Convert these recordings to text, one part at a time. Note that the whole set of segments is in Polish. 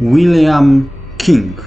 William King.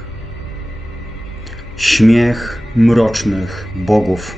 Śmiech mrocznych bogów.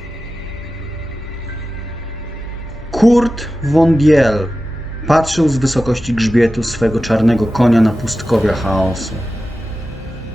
Kurt von Biel patrzył z wysokości grzbietu swego czarnego konia na pustkowia chaosu.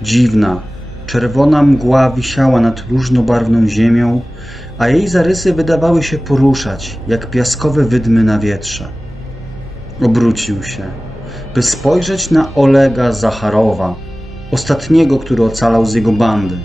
Dziwna, czerwona mgła wisiała nad różnobarwną ziemią, a jej zarysy wydawały się poruszać, jak piaskowe wydmy na wietrze. Obrócił się, by spojrzeć na Olega Zacharowa, ostatniego, który ocalał z jego bandy.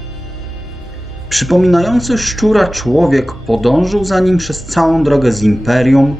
Przypominający szczura człowiek podążył za nim przez całą drogę z Imperium,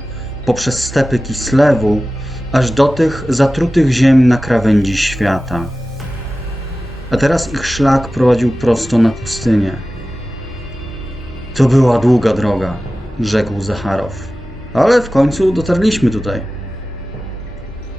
poprzez stepy Kislewu, aż do tych zatrutych ziem na krawędzi świata. A teraz ich szlak prowadził prosto na pustynię. To była długa droga, rzekł Zacharow. Ale w końcu dotarliśmy tutaj.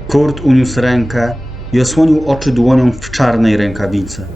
Kurt uniósł rękę i osłonił oczy dłonią w czarnej rękawicy.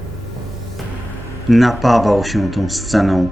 Napawał się tą sceną.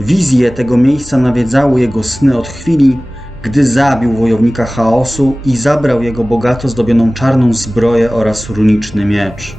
Wizje tego miejsca nawiedzały jego sny od chwili, gdy zabił wojownika chaosu i zabrał jego bogato zdobioną czarną zbroję oraz runiczny miecz.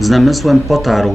Z namysłem potarł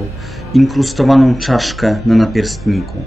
inkrustowaną czaszkę na napierstniku.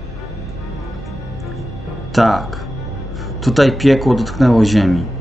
Tak, tutaj piekło dotknęło ziemi.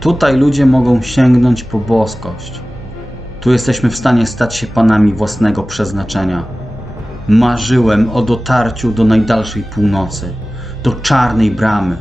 Tutaj ludzie mogą sięgnąć po boskość. Tu jesteśmy w stanie stać się panami własnego przeznaczenia. Marzyłem o dotarciu do najdalszej północy, do czarnej bramy.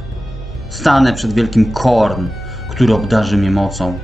Stanę przed wielkim Korn, który obdarzy mnie mocą.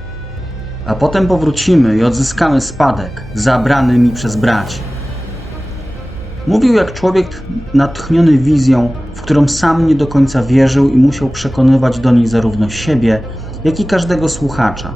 A potem powrócimy i odzyskamy spadek, zabrany mi przez braci. Mówił jak człowiek natchniony wizją, w którą sam nie do końca wierzył i musiał przekonywać do niej zarówno siebie, jak i każdego słuchacza.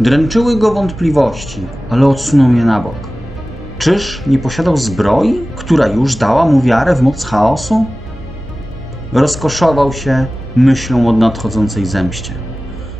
Dręczyły go wątpliwości, ale odsunął je na bok. Czyż nie posiadał zbroi, która już dała mu wiarę w moc chaosu? Rozkoszował się myślą o nadchodzącej zemście.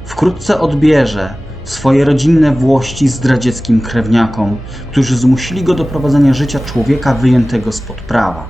Wkrótce odbierze swoje rodzinne włości zdradzieckim krewniakom, którzy zmusili go do prowadzenia życia człowieka wyjętego spod prawa.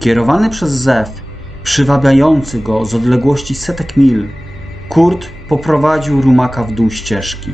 Kierowany przez Zew, przywabiający go z odległości setek mil, Kurt poprowadził rumaka w dół ścieżki.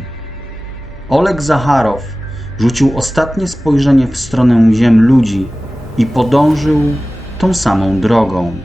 Oleg Zacharow rzucił ostatnie spojrzenie w stronę ziem ludzi i podążył tą samą drogą.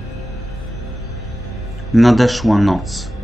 Nadeszła noc.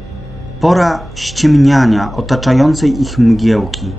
Pora ściemniania otaczającej ich mgiełki,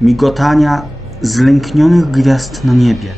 migotania zlęknionych gwiazd na niebie.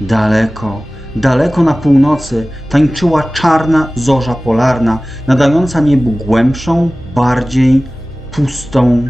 Daleko, daleko na północy tańczyła czarna zorza polarna, nadająca niebu głębszą, bardziej pustą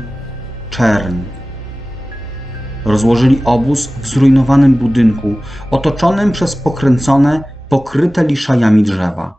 czerń. Rozłożyli obóz w zrujnowanym budynku, otoczonym przez pokręcone, pokryte liszajami drzewa.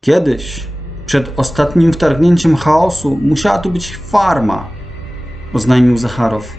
Kiedyś, przed ostatnim wtargnięciem chaosu, musiała tu być farma, oznajmił Zacharow.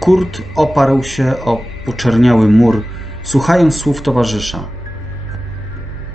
Kurt oparł się o poczerniały mur, słuchając słów towarzysza.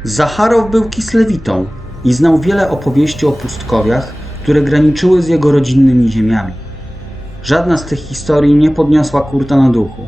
Zacharow był kislewitą i znał wiele opowieści o pustkowiach, które graniczyły z jego rodzinnymi ziemiami. Żadna z tych historii nie podniosła Kurta na duchu.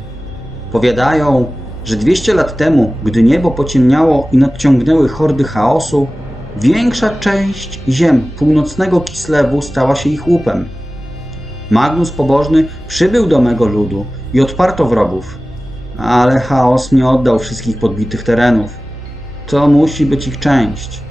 Powiadają, że 200 lat temu, gdy niebo pociemniało i nadciągnęły hordy chaosu, większa część ziem północnego Kislewu stała się ich łupem. Magnus pobożny przybył do mego ludu i odparto wrogów, ale chaos nie oddał wszystkich podbitych terenów. To musi być ich część.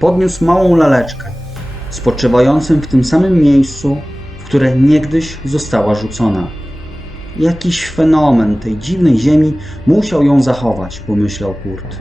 Podniósł małą laleczkę, spoczywającym w tym samym miejscu, w które niegdyś została rzucona. Jakiś fenomen tej dziwnej ziemi musiał ją zachować, pomyślał Kurt.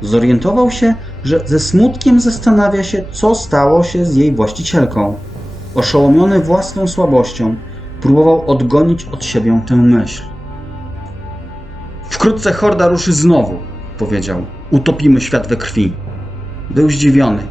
Zorientował się, że ze smutkiem zastanawia się, co stało się z jej właścicielką. Oszołomiony własną słabością, próbował odgonić od siebie tę myśl. Wkrótce horda ruszy znowu, powiedział. Utopimy świat we krwi. Był zdziwiony.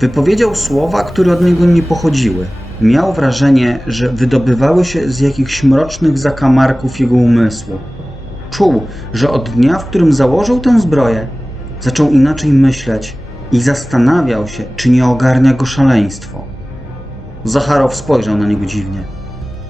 Wypowiedział słowa, które od niego nie pochodziły. Miał wrażenie, że wydobywały się z jakichś mrocznych zakamarków jego umysłu. Czuł, że od dnia, w którym założył tę zbroję, zaczął inaczej myśleć i zastanawiał się, czy nie ogarnia go szaleństwo. Zacharow spojrzał na niego dziwnie.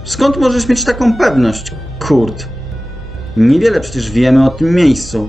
Skąd możesz mieć taką pewność, Kurt? Niewiele przecież wiemy o tym miejscu.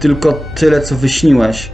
Tylko tyle, co wyśniłeś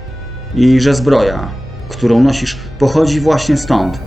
i że zbroja, którą nosisz, pochodzi właśnie stąd.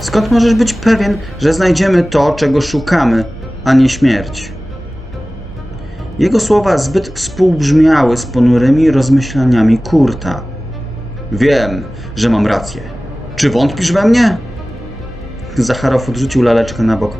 Skąd możesz być pewien, że znajdziemy to, czego szukamy, a nie śmierć? Jego słowa zbyt współbrzmiały z ponurymi rozmyślaniami Kurta. Wiem, że mam rację. Czy wątpisz we mnie? Zacharow odrzucił laleczkę na bok.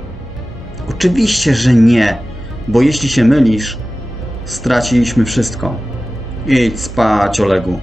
Oczywiście, że nie, bo jeśli się mylisz, straciliśmy wszystko. Idź spać, Olegu.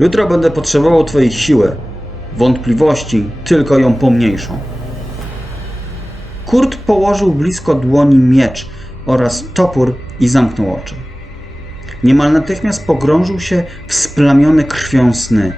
Jutro będę potrzebował twojej siły. Wątpliwości tylko ją pomniejszą. Kurt położył blisko dłoni miecz oraz topór i zamknął oczy. Niemal natychmiast pogrążył się w splamione krwią sny.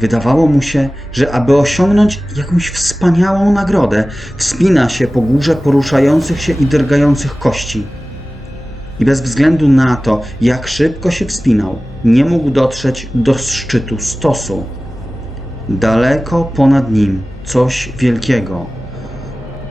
Wydawało mu się, że aby osiągnąć jakąś wspaniałą nagrodę, wspina się po górze poruszających się i drgających kości. I bez względu na to, jak szybko się wspinał, nie mógł dotrzeć do szczytu stosu. Daleko ponad nim coś wielkiego.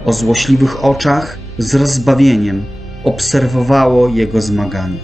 O złośliwych oczach z rozbawieniem obserwowało jego zmaganie.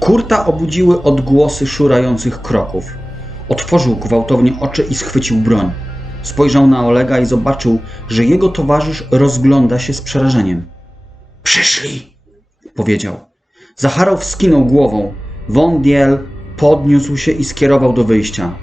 Kurta obudziły odgłosy szurających kroków. Otworzył gwałtownie oczy i schwycił broń. Spojrzał na Olega i zobaczył, że jego towarzysz rozgląda się z przerażeniem. Przyszli! powiedział. Zacharow skinął głową. Wądiel podniósł się i skierował do wyjścia.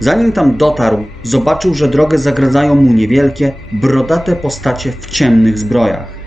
Zanim tam dotarł, zobaczył, że drogę zagradzają mu niewielkie, brodate postacie w ciemnych zbrojach.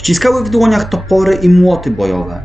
Ściskały w dłoniach topory i młoty bojowe.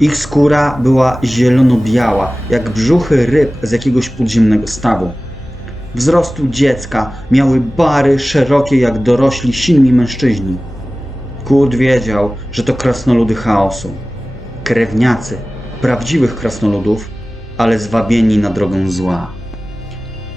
Ich skóra była zielono-biała, jak brzuchy ryb z jakiegoś podziemnego stawu. Wzrostu dziecka miały bary szerokie jak dorośli silni mężczyźni. Kurt wiedział, że to krasnoludy chaosu. Krewniacy prawdziwych krasnoludów, ale zwabieni na drogę zła.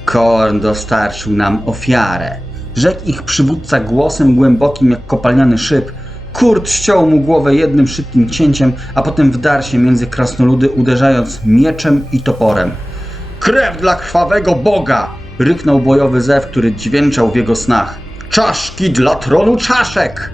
Korn dostarczył nam ofiarę. Rzekł ich przywódca głosem głębokim jak kopalniany szyb. Kurt ściął mu głowę jednym szybkim cięciem, a potem wdarł się między krasnoludy, uderzając mieczem i toporem. Krew dla krwawego Boga! ryknął bojowy zew, który dźwięczał w jego snach. Czaszki dla tronu czaszek!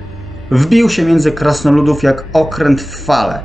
Wbił się między krasnoludów jak okręt w fale.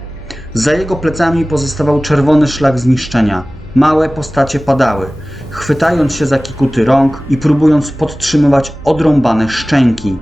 Za jego plecami pozostawał czerwony szlak zniszczenia. Małe postacie padały, chwytając się za kikuty rąk i próbując podtrzymywać odrąbane szczęki.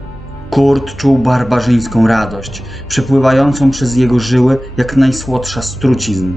Kurt czuł barbarzyńską radość, przepływającą przez jego żyły jak najsłodsza z trucizn.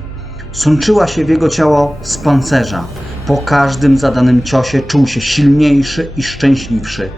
Sączyła się w jego ciało z pancerza. Po każdym zadanym ciosie czuł się silniejszy i szczęśliwszy.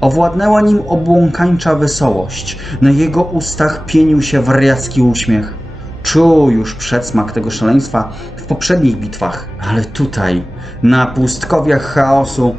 Owładnęła nim obłąkańcza wesołość. Na jego ustach pienił się wariacki uśmiech. Czuł już przedsmak tego szaleństwa w poprzednich bitwach, ale tutaj, na pustkowiach chaosu,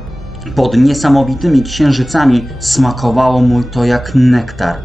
pod niesamowitymi księżycami, smakowało mu to jak nektar.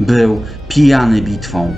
Był pijany bitwą.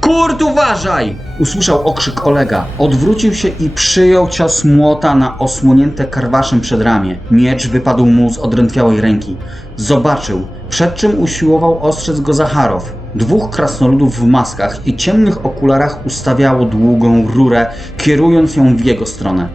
Kurt, uważaj! Usłyszał okrzyk Olega. Odwrócił się i przyjął cios młota na osłonięte karwaszem przedramię. Miecz wypadł mu z odrętwiałej ręki. Zobaczył, przed czym usiłował ostrzec go Zacharow. Dwóch krasnoludów w maskach i ciemnych okularach ustawiało długą rurę, kierując ją w jego stronę.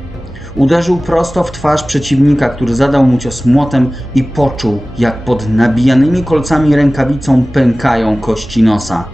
Uderzył prosto w twarz przeciwnika, który zadał mu cios młotem i poczuł, jak pod nabijanymi kolcami rękawicą pękają kości nosa.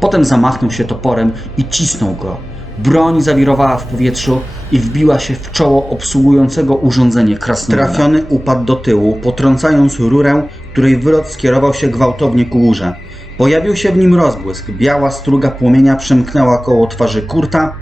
Potem zamachnął się toporem i cisnął go. Broń zawirowała w powietrzu i wbiła się w czoło obsługującego urządzenie krasnoluda. Trafiony upadł do tyłu, potrącając rurę, której wylot skierował się gwałtownie ku górze. Pojawił się w nim rozbłysk. Biała struga płomienia przemknęła koło twarzy Kurta,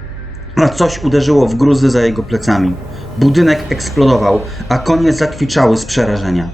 coś uderzyło w gruzy za jego plecami. Budynek eksplodował, a konie zakwiczały z przerażenia.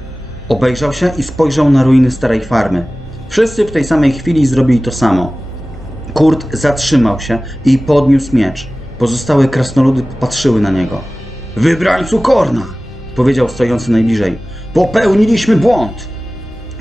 Obejrzał się i spojrzał na ruiny starej farmy. Wszyscy w tej samej chwili zrobili to samo. Kurt zatrzymał się i podniósł miecz. Pozostałe krasnoludy popatrzyły na niego. Wybrańcu Korna! powiedział stojący najbliżej. Popełniliśmy błąd!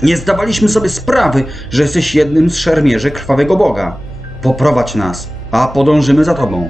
Nie zdawaliśmy sobie sprawy, że jesteś jednym z szermierzy krwawego Boga. Poprowadź nas, a podążymy za tobą.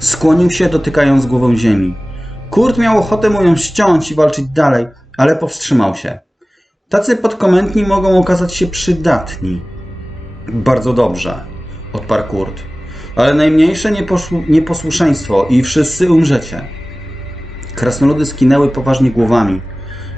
Skłonił się, dotykając głową ziemi. Kurt miał ochotę mu ją ściąć i walczyć dalej, ale powstrzymał się. Tacy podkomendni mogą okazać się przydatni. Bardzo dobrze, odparł Kurt. Ale najmniejsze nieposłu- nieposłuszeństwo i wszyscy umrzecie. Krasnoludy skinęły poważnie głowami.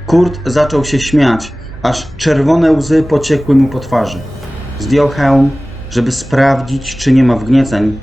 Kurt zaczął się śmiać, aż czerwone łzy pociekły mu po twarzy. Zdjął hełm, żeby sprawdzić, czy nie ma wgnieceń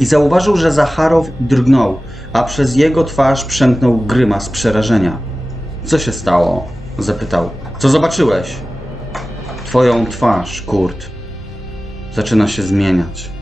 i zauważył, że Zacharow drgnął, a przez jego twarz przemknął grymas przerażenia. Co się stało? zapytał. Co zobaczyłeś? Twoją twarz, Kurt. Zaczyna się zmieniać.